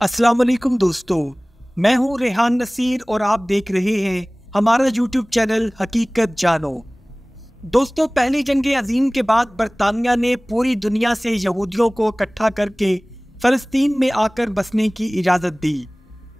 अस्सलाम वालेकुम दोस्तों। मैं हूँ रेहान नसीर और आप देख रहे हैं हमारा यूट्यूब चैनल हकीकत जानो। दोस्तों, पहली जंग अजीम के बाद बरतानिया ने पूरी दुनिया से यहूदियों को इकट्ठा करके फ़लस्तीन में आकर बसने की इजाज़त दी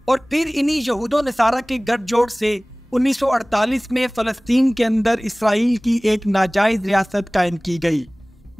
और फिर इन्हीं यहूदों नसारा के गठजोड़ से 1948 में फ़लस्तीन के अंदर इसराइल की एक नाजायज़ रियासत कायम की गई,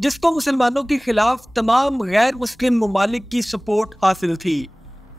जिसको मुसलमानों के खिलाफ तमाम गैर मुस्लिम ममालिक की सपोर्ट हासिल थी।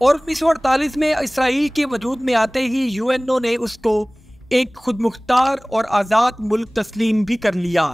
और उन्नीस सौ अड़तालीस में इसराइल के वजूद में आते ही यूएनओ ने उसको एक खुद मुख्तार और आज़ाद मुल्क तस्लीम भी कर लिया।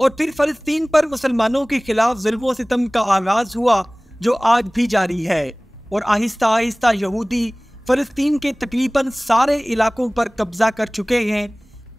और फिर फ़लस्तीन पर मुसलमानों के खिलाफ जुल्म सितम का आगाज़ हुआ, जो आज भी जारी है। और आहिस्ता आहिस्ता यहूदी फ़लस्तीन के तकरीबन सारे इलाकों पर कब्ज़ा कर चुके हैं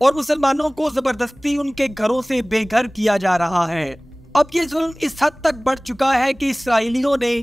और मुसलमानों को ज़बरदस्ती उनके घरों से बेघर किया जा रहा है। अब ये जुल्म इस हद तक बढ़ चुका है कि इसराइलियों ने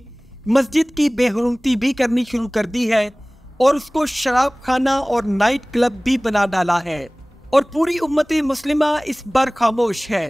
मस्जिद की बेहरमती भी करनी शुरू कर दी है और उसको शराब खाना और नाइट क्लब भी बना डाला है और पूरी उम्मत मुस्लिमा इस बार खामोश है।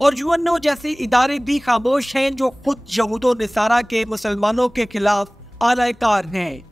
और यूएनओ जैसे इदारे भी खामोश हैं जो खुद यहूद नसारा के मुसलमानों के खिलाफ आलाकार हैं।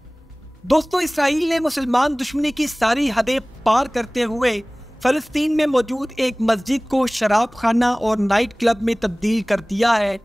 दोस्तों, इसराइल ने मुसलमान दुश्मनी की सारी हदें पार करते हुए फ़लस्तीन में मौजूद एक मस्जिद को शराब खाना और नाइट क्लब में तब्दील कर दिया है।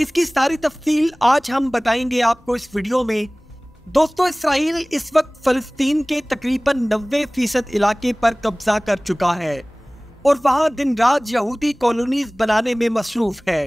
इसकी सारी तफसील आज हम बताएँगे आपको इस वीडियो में। दोस्तों, इसराइल इस वक्त फ़लस्तीन के तकरीबन नब्बे फ़ीसद इलाके पर कब्ज़ा कर चुका है और वहाँ दिन रात यहूदी कॉलोनीज बनाने में मसरूफ़ है।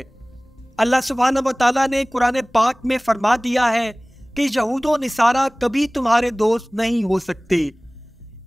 अल्लाह सुबहान वाली ने कुरान पाक में फरमा दिया है कि यहूद नसारा कभी तुम्हारे दोस्त नहीं हो सकते।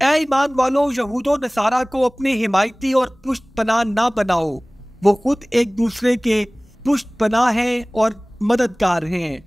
ए ईमान वालों, यहूद नसारा को अपने हिमायती और पुष्ट पना ना बनाओ। वो खुद एक दूसरे के पुष्ट पनाह हैं और मददगार हैं।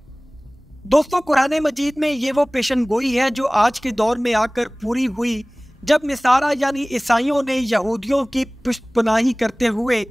दोस्तों, कुरान मजीद में ये वो पेशन गोई है जो आज के दौर में आकर पूरी हुई, जब नसारा यानी ईसाइयों ने यहूदियों की पुष्ट पनाही करते हुए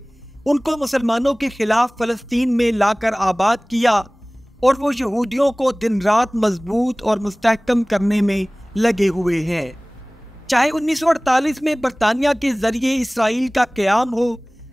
उनको मुसलमानों के ख़िलाफ़ फ़लस्तीन में लाकर आबाद किया और वो यहूदियों को दिन रात मज़बूत और मुस्तकम करने में लगे हुए हैं। चाहे 1948 में बरतानिया के ज़रिए इसराइल का क़्याम हो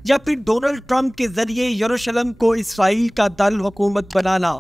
या फिर डोनाल्ड ट्रंप के ज़रिए यरूशलेम को इसराइल का दल हुकूमत बनाना।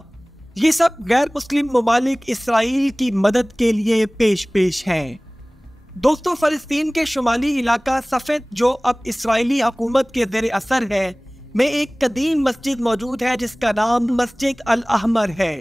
ये सब गैर मुस्लिम ममालिक इसराइल की मदद के लिए पेश पेश हैं। दोस्तों, फ़लस्तीन के शुमाली इलाका सफ़ेद, जो अब इसराइली हुकूमत के ज़र असर है, में एक कदीम मस्जिद मौजूद है, जिसका नाम मस्जिद अल अहमर है।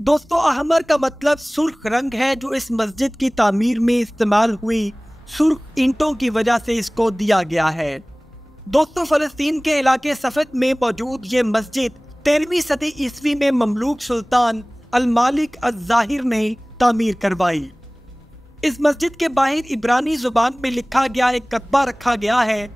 दोस्तों, अहमर का मतलब सुर्ख रंग है, जो इस मस्जिद की तामीर में इस्तेमाल हुई सुर्ख ईंटों की वजह से इसको दिया गया है। दोस्तों, फ़लस्तीन के इलाके सफ़द में मौजूद ये मस्जिद तेरहवीं सदी ईस्वी में ममलूक सुल्तान अल मालिक अज़ाहिर ने तामीर करवाई। इस मस्जिद के बाहर इब्रानी ज़ुबान में लिखा गया एक कतबा रखा गया है,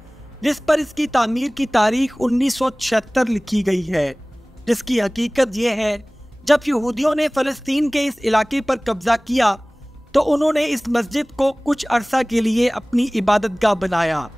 जिस पर इसकी तामीर की तारीख उन्नीस सौ छिहत्तर लिखी गई है। जिसकी हकीकत यह है, जब यहूदियों ने फ़लस्तीन के इस इलाके पर कब्ज़ा किया तो उन्होंने इस मस्जिद को कुछ अरसा के लिए अपनी इबादत गाह बनाया।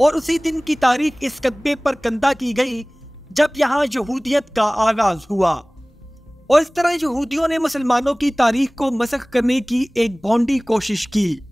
और उसी दिन की तारीख इस कदबे पर कंधा की गई, जब यहाँ यहूदियत का आगाज़ हुआ। और इस तरह यहूदियों ने मुसलमानों की तारीख को मसख करने की एक बॉन्डी कोशिश की।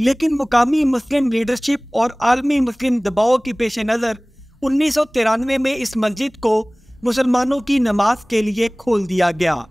लेकिन मुकामी मुस्लिम लीडरशिप और आलमी मुस्लिम दबाव के पेश नज़र उन्नीस सौ तिरानवे में इस मस्जिद को मुसलमानों की नमाज़ के लिए खोल दिया गया।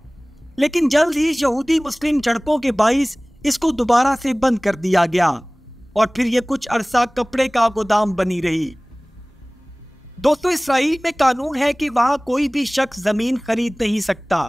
लेकिन जल्द ही यहूदी मुस्लिम झड़पों के बाईस इसको दोबारा से बंद कर दिया गया। और फिर यह कुछ अरसा कपड़े का गोदाम बनी रही। दोस्तों, इसराइल में कानून है कि वहाँ कोई भी शख्स ज़मीन खरीद नहीं सकता।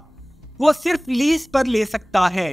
वो सिर्फ़ लीज पर ले सकता है।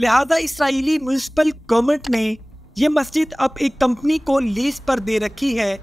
लिहाजा इसराइली म्यूनसिपल गवर्नमेंट ने यह मस्जिद अब एक कंपनी को लीज पर दे रखी है,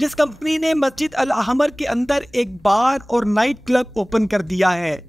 जिस कंपनी ने मस्जिद अल अहमर के अंदर एक बार और नाइट क्लब ओपन कर दिया है,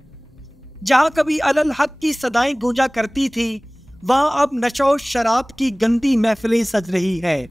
जहाँ कभी अल हक की सदाएँ गूंजा करती थी वहाँ, अब नशो शराब की गंदी महफिलें सज रही है।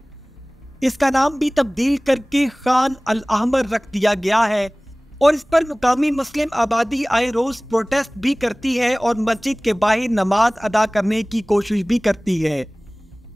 इसका नाम भी तब्दील करके खान अल अहमर रख दिया गया है और इस पर मुकामी मुस्लिम आबादी आए रोज़ प्रोटेस्ट भी करती है और मस्जिद के बाहर नमाज़ अदा करने की कोशिश भी करती है,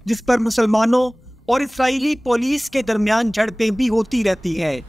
जिस पर मुसलमानों और इसराइली पुलिस के दरमियान झड़पें भी होती रहती हैं।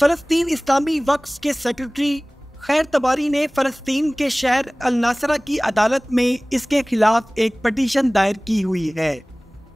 फ़लस्तीन इस्लामी वक्स के सेक्रेटरी खैर तबारी ने फ़लस्तीन के शहर अल नासरा की अदालत में इसके खिलाफ एक पटिशन दायर की हुई है,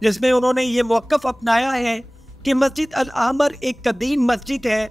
जिसमें उन्होंने ये मौक़ अपनाया है कि मस्जिद अल आमर एक कदीम मस्जिद है,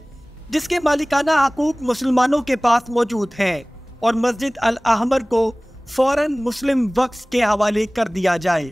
जिसके मालिकाना हकूक मुसलमानों के पास मौजूद हैं और मस्जिद अल अहमर को फ़ौर मुस्लिम वक्स के हवाले कर दिया जाए।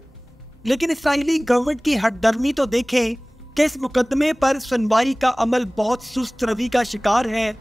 लेकिन इसराइली गवर्नमेंट की हटदर्मी तो देखें कि इस मुकदमे पर सुनवाई का अमल बहुत सुस्त रवि का शिकार है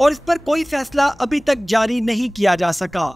और इस पर कोई फैसला अभी तक जारी नहीं किया जा सका।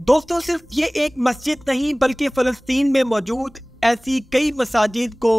दोस्तों, सिर्फ़ ये एक मस्जिद नहीं, बल्कि फ़लस्तीन में मौजूद ऐसी कई मसाजिद को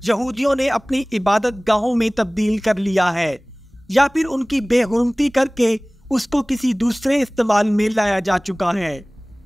यहूदियों ने अपनी इबादत गाहों में तब्दील कर लिया है, या फिर उनकी बेहरमती करके उसको किसी दूसरे इस्तेमाल में लाया जा चुका है,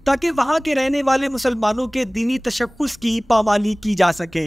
ताकि वहाँ के रहने वाले मुसलमानों के दीनी तशखस की पामाली की जा सके।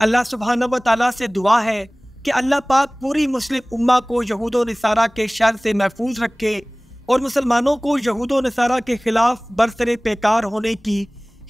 अल्लाह सुबहाना वाली से दुआ है कि अल्लाह पाक पूरी मुस्लिम उम्मा को यहूद नसारा के शर से महफूज रखे और मुसलमानों को यहूद नसारा के खिलाफ बरसरे पेकार होने की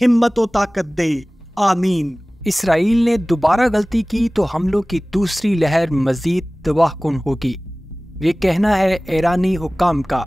हिम्मत व ताकत दे। आमीन। इसराइल ने दोबारा गलती की तो हमलों की दूसरी लहर मजीद तबाहकुन होगी। ये कहना है ईरानी हुकाम का।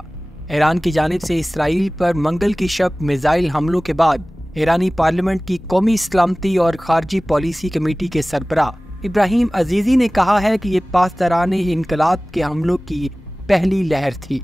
ईरान की जानब से इसराइल पर मंगल की शब मिज़ाइल हमलों के बाद ईरानी पार्लियामेंट की कौमी सलामती और खारजी पॉलिसी कमेटी के सरबरा इब्राहिम अजीज़ी ने कहा है कि ये पासदारान इनकलाब के हमलों की पहली लहर थी।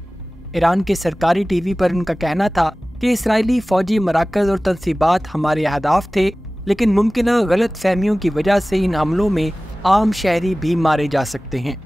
ईरान के सरकारी टीवी पर उनका कहना था कि इसराइली फौजी मराकज और तनसीबात हमारे अहदाफ थे, लेकिन मुमकिन गलत फहमियों की वजह से इन हमलों में आम शहरी भी मारे जा सकते हैं।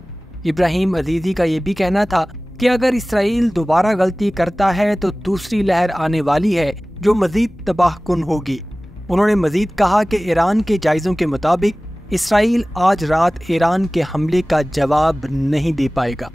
इब्राहिम अजीज़ी का ये भी कहना था कि अगर इसराइल दोबारा गलती करता है तो दूसरी लहर आने वाली है, जो मजीद तबाहकुन होगी। उन्होंने मजीद कहा कि ईरान के जायज़ों के मुताबिक इसराइल आज रात ईरान के हमले का जवाब नहीं दे पाएगा।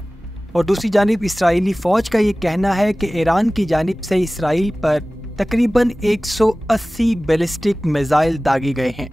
और दूसरी जानब, इसराइली फ़ौज का ये कहना है कि ईरान की जानब से इसराइल पर तकरीबन 180 बैलिस्टिक मिज़ाइल दागे गए हैं।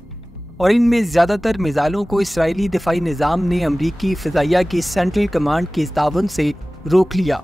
और इनमें ज़्यादातर मिज़ाइलों को इसराइली दिफाई निज़ाम ने अमरीकी फ़जाइया की सेंट्रल कमांड के तावन से रोक लिया।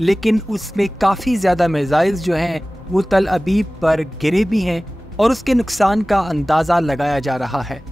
लेकिन उसमें काफ़ी ज़्यादा मिज़ाइल जो हैं, वो तल अबीब पर गिरे भी हैं और उसके नुकसान का अंदाज़ा लगाया जा रहा है।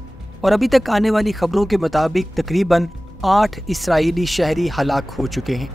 और अभी तक आने वाली खबरों के मुताबिक तकरीबन आठ इसराइली शहरी हलाक हो चुके हैं,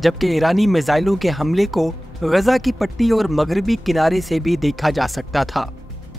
जबकि ईरानी मिज़ाइलों के हमले को गज़ा की पट्टी और मगरबी किनारे से भी देखा जा सकता था।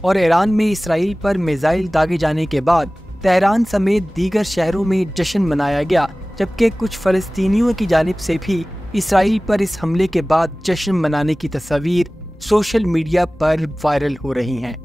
और ईरान में इसराइल पर मिज़ाइल दागे जाने के बाद तेहरान समेत दीगर शहरों में जश्न मनाया गया, जबकि कुछ फ़लस्तीनियों की जानब से भी इसराइल पर इस हमले के बाद जश्न मनाने की तस्वीर सोशल मीडिया पर वायरल हो रही हैं।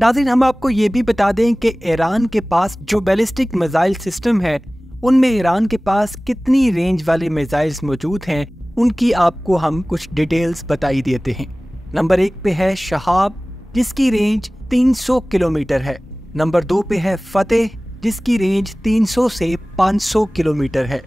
नाजिन हम आपको ये भी बता दें कि ईरान के पास जो बैलिस्टिक मिज़ाइल सिस्टम है, उनमें ईरान के पास कितनी रेंज वाले मिज़ाइल्स मौजूद हैं, उनकी आपको हम कुछ डिटेल्स बताई देते हैं। नंबर एक पे है शहाब, जिसकी रेंज 300 किलोमीटर है। नंबर दो पे है फतेह, जिसकी रेंज 300 से 500 किलोमीटर है।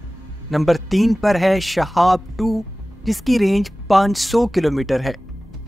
नंबर तीन पर है शहाब टू, जिसकी रेंज 500 किलोमीटर है।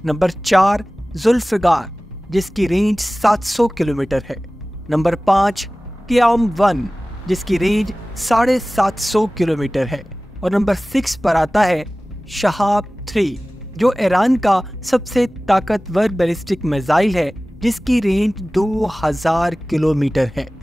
नंबर चार, जुल्फगार जिसकी रेंज 700 किलोमीटर है। नंबर पाँच, क्याम वन, जिसकी रेंज साढ़े सात सौ किलोमीटर है। और नंबर सिक्स पर आता है, शहाब थ्री, जो ईरान का सबसे ताकतवर बैलिस्टिक मिसाइल है, जिसकी रेंज 2000 किलोमीटर है।